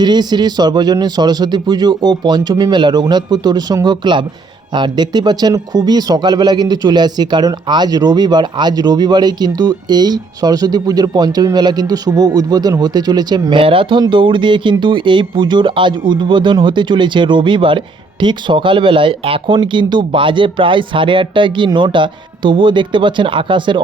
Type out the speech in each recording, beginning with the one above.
শ্রী শ্রী সর্বজনীন সরস্বতী পুজো ও পঞ্চমী মেলা রঘুনাথপুর তরুণ সংঘ ক্লাব। আর দেখতেই পাচ্ছেন, খুবই সকালবেলা কিন্তু চলে আসছি, কারণ আজ রবিবার, আজ রবিবারেই কিন্তু এই সরস্বতী পুজোর পঞ্চমী মেলা কিন্তু শুভ উদ্বোধন হতে চলেছে। ম্যারাথন দৌড় দিয়ে কিন্তু এই পুজোর আজ উদ্বোধন হতে চলেছে রবিবার। ঠিক সকালবেলায়, এখন কিন্তু বাজে প্রায় সাড়ে আটটা কি নটা, তবুও দেখতে পাচ্ছেন আকাশের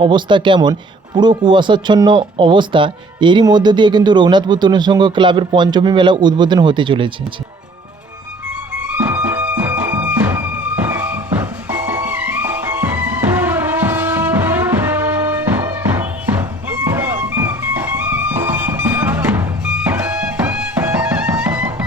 অবস্থা কেমন। পুরো কুয়াশাচ্ছন্ন অবস্থা। এরই মধ্যে দিয়ে কিন্তু রঘুনাথপুর তরুণ সংঘ ক্লাবের পঞ্চমী মেলা উদ্বোধন হতে চলেছে।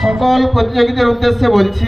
সকল প্রতিযোগীদের উদ্দেশ্যে বলছি।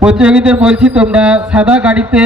প্রতিযোগীদের বলছি, তোমরা সাদা গাড়িতে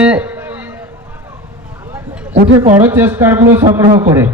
উঠে পড়ো চেস্ট কার্ডগুলো সংগ্রহ করে।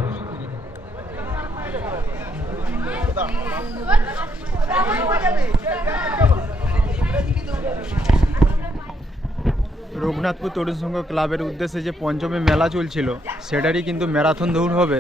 রঘুনাথপুর তরুণ সংঘ ক্লাবের উদ্দেশ্যে যে পঞ্চমী মেলা চলছিল, সেটারই কিন্তু ম্যারাথন দৌড় হবে।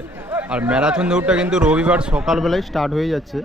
আর ম্যারাথন দৌড়টা কিন্তু রবিবার সকালবেলায় স্টার্ট হয়ে যাচ্ছে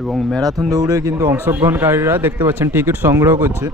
এবং ম্যারাথন দৌড়ে কিন্তু অংশগ্রহণকারীরা দেখতে পাচ্ছেন টিকিট সংগ্রহ করছে।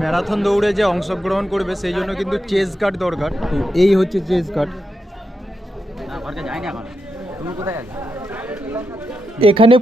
ম্যারাথন দৌড়ে যে অংশগ্রহণ করবে সেই জন্য কিন্তু চেস কার্ড দরকার। তো এই হচ্ছে চেস কার্ড এখানে।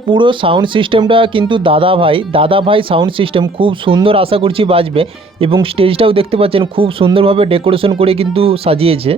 পুরো সাউন্ড সিস্টেমটা কিন্তু দাদা ভাই দাদা ভাই সাউন্ড সিস্টেম খুব সুন্দর আশা করছি বাজবে এবং স্টেজটাও দেখতে পাচ্ছেন, খুব সুন্দরভাবে ডেকোরেশন করে কিন্তু সাজিয়েছে।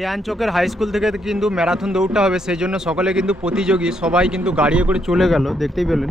দেয়ান চকের হাই স্কুল থেকে কিন্তু ম্যারাথন দৌড়টা হবে, সেই জন্য সকলে কিন্তু প্রতিযোগী, সবাই কিন্তু গাড়িয়ে করে চলে গেল, দেখতেই পেলেন।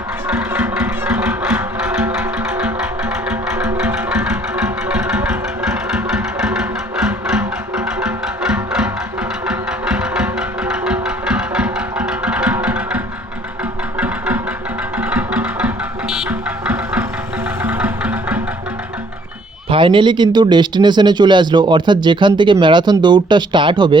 ফাইনালি কিন্তু ডেস্টিনেশনে চলে আসলো। অর্থাৎ যেখান থেকে ম্যারাথন দৌড়টা স্টার্ট হবে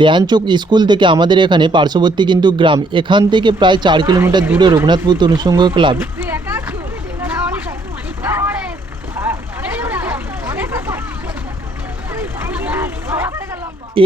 দেয়ানচক স্কুল থেকে আমাদের এখানে পার্শ্ববর্তী কিন্তু গ্রাম। এখান থেকে প্রায় চার কিলোমিটার দূরে রঘুনাথপুর তরুণ সংঘ ক্লাব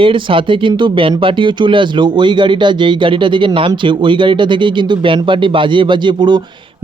এর সাথে কিন্তু ব্যান্ড পার্টিও চলে আসলো। ওই গাড়িটা যেই গাড়িটা থেকে নামছে, ওই গাড়িটা থেকেই কিন্তু ব্যান্ড পার্টি বাজিয়ে বাজিয়ে পুরো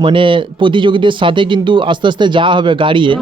মানে প্রতিযোগীদের সাথে কিন্তু আস্তে আস্তে যাওয়া হবে গাড়িয়ে।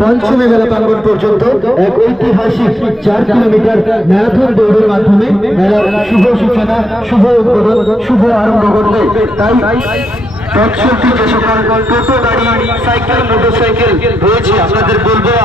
পঞ্চমী মেলা প্রাঙ্গণ পর্যন্ত এক ঐতিহাসিক চার কিলোমিটার ম্যারাথন দৌড়ের মাধ্যমে মেলার শুভ সূচনা, শুভ উদ্বোধন, শুভ আরম্ভ করবে তাই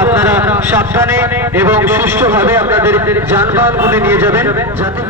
আপনারা সাবধানে এবং সুষ্ঠুভাবে আপনাদের যানবাহনগুলি নিয়ে যাবেন। যাতে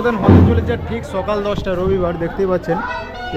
উদ্বোধন হতে চলেছে ঠিক সকাল দশটা, রবিবার, দেখতেই পাচ্ছেন।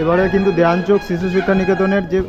এবারে কিন্তু দেয়ানচোক শিশু শিক্ষা নিকেতনের যে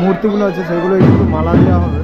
মূর্তিগুলো আছে সেগুলো কিন্তু মালা দেওয়া হবে।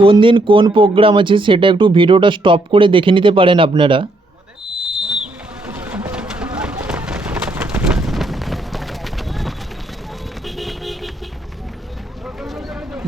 কোন দিন কোন প্রোগ্রাম আছে সেটা একটু ভিডিওটা স্টপ করে দেখে নিতে পারেন আপনারা।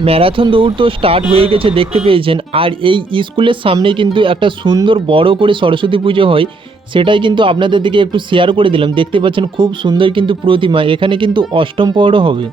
ম্যারাথন দৌড় তো স্টার্ট হয়ে গেছে, দেখতে পেয়েছেন। আর এই স্কুলের সামনে কিন্তু একটা সুন্দর বড় করে সরস্বতী পুজো হয়, সেটাই কিন্তু আপনাদের দিকে একটু শেয়ার করে দিলাম। দেখতে পাচ্ছেন খুব সুন্দর কিন্তু প্রতিমা, এখানে কিন্তু অষ্টম পহরও হবে,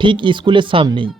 ঠিক স্কুলের সামনেই।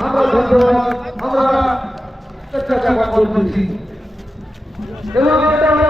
আমরা ধন্যবাদ আমরা চেষ্টা চাপা করতেছি এবং এটা আমরা বড়দের খুশি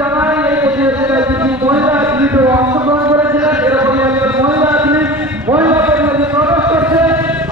জানাই, এই প্রতিযোগিতায় কিছু মহিলা অ্যাথলিট অংশগ্রহণ করেছিলেন। এরকমই একজন মহিলা অ্যাথলিট মহিলাদের মধ্যে প্রবেশ করছে।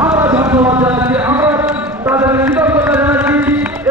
আমরা ধন্যবাদ জানাচ্ছি। আমরা তাদের কৃতজ্ঞতা জানাচ্ছি।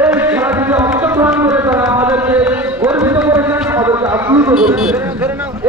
এই খেলাটিতে অংশগ্রহণ করে তারা আমাদেরকে গর্বিত করেছেন, আমাদেরকে আপ্লুত করেছেন।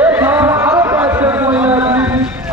এই খেলার আরও কয়েকজন মহিলা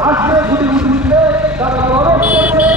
অ্যাথলিট গুটিতে তারা প্রবেশ করছে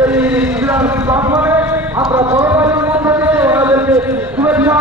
এই ক্রীড়ার প্রাঙ্গণে আমরা বড়বাড়ির মধ্যে দিয়ে ওনাদেরকে শুভেচ্ছা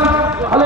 ভালো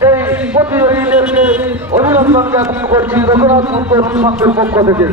এই প্রতিযোগীদেরকে অভিনন্দন জ্ঞাপন করছি রঘুনাথপুর তরুণ সংঘের পক্ষ থেকে।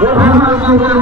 তরুণ সংঘের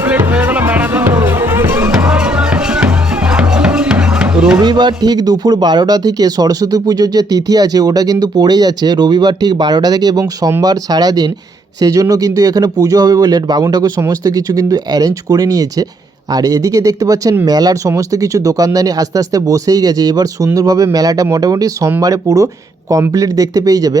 রবিবার ঠিক দুপুর বারোটা থেকে সরস্বতী পুজোর যে তিথি আছে, ওটা কিন্তু পড়ে যাচ্ছে। রবিবার ঠিক বারোটা থেকে এবং সোমবার সারাদিন সেই জন্য কিন্তু এখানে পুজো হবে বলে বাবুন ঠাকুর সমস্ত কিছু কিন্তু অ্যারেঞ্জ করে নিয়েছে। আর এদিকে দেখতে পাচ্ছেন মেলার সমস্ত কিছু দোকানদানি আস্তে আস্তে বসেই গেছে। এবার সুন্দরভাবে মেলাটা মোটামুটি সোমবারে পুরো কমপ্লিট দেখতে পেয়ে যাবে।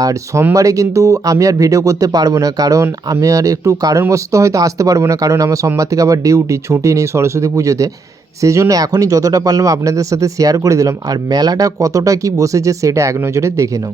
আর সোমবারে কিন্তু আমি আর ভিডিও করতে পারব না। কারণ আমি আর একটু কারণবশত হয়তো আসতে পারব না। কারণ আমার সোমবার থেকে আবার ডিউটি ছুটি নেই সরস্বতী পুজোতে। সেই জন্য এখনই যতটা পারলাম আপনাদের সাথে শেয়ার করে দিলাম আর মেলাটা কতটা কি বসেছে সেটা এক নজরে দেখে নাও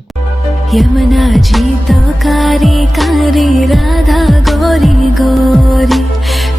यमुना जी तो कारी कारी राधा गोरी गोरी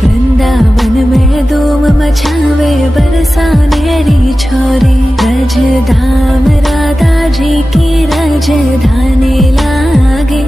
वृंदावन में धूम मचावे बरसानेरी छोरी रज धाम राधा जी की राजधानी लागे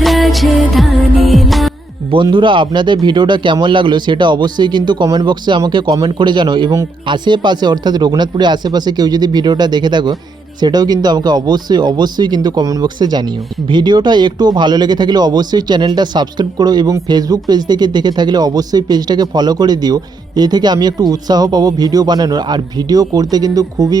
राजधानी लागे বন্ধুরা, আপনাদের ভিডিওটা কেমন লাগল সেটা অবশ্যই কিন্তু কমেন্ট বক্সে আমাকে কমেন্ট করে জানাও এবং আশেপাশে অর্থাৎ রঘুনাথপুরের আশেপাশে কেউ যদি ভিডিওটা দেখে থাকো, সেটাও কিন্তু আমাকে অবশ্যই অবশ্যই কিন্তু কমেন্ট বক্সে জানিও। ভিডিওটা একটুও ভালো লেগে থাকলে অবশ্যই চ্যানেলটা সাবস্ক্রাইব করো এবং ফেসবুক পেজ থেকে দেখে থাকলে অবশ্যই পেজটাকে ফলো করে দিও। এই থেকে আমি একটু উৎসাহ পাবো ভিডিও বানানোর। আর ভিডিও করতে কিন্তু খুবই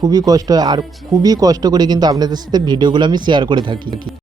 খুবই কষ্ট হয়। আর খুবই কষ্ট করে কিন্তু আপনাদের সাথে ভিডিওগুলো আমি শেয়ার করে থাকি।